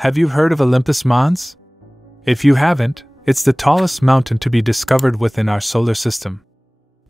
Have you heard of Olympus Mons? If you haven't, it's the tallest mountain to be discovered within our solar system.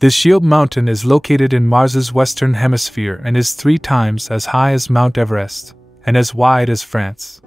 This shield mountain is located in Mars's western hemisphere and is three times as high as Mount Everest and as wide as France.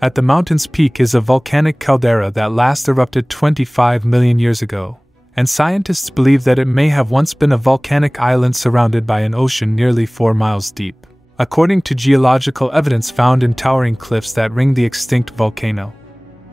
At the mountain's peak is a volcanic caldera that last erupted 25 million years ago, and scientists believe that it may have once been a volcanic island surrounded by an ocean nearly 4 miles deep, according to geological evidence found in towering cliffs that ring the extinct volcano.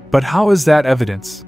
But how is that evidence?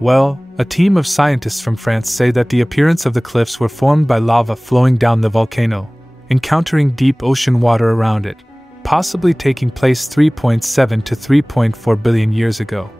Well, a team of scientists from France say that the appearance of the cliffs were formed by lava flowing down the volcano, encountering deep ocean water around it, possibly taking place 3.7 to 3.4 billion years ago.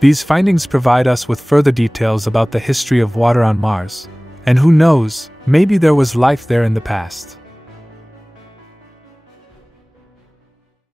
These findings provide us with further details about the history of water on Mars, and who knows, maybe there was life there in the past.